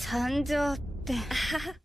残就对。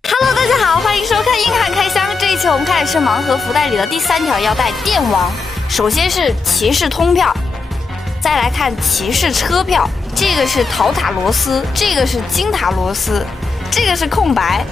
Hello，大家好，欢迎收看硬汉开箱。这一期我们看的是盲盒福袋里的第三条腰带电王。首先是骑士通票，再来看骑士车票。这个是陶塔罗斯，这个是金塔罗斯，这个是空白，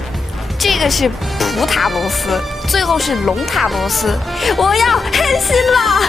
这个是普塔罗斯，最后是龙塔罗斯。我要黑心了！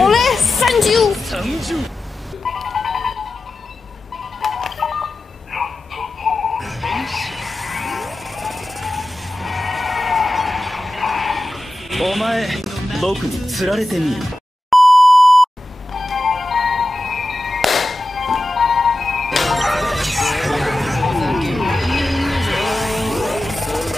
好嘞，三九。お前僕に釣られてみる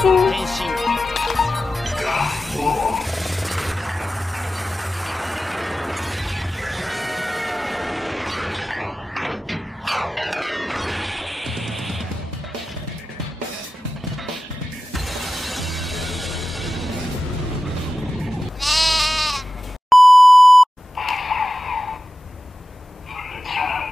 心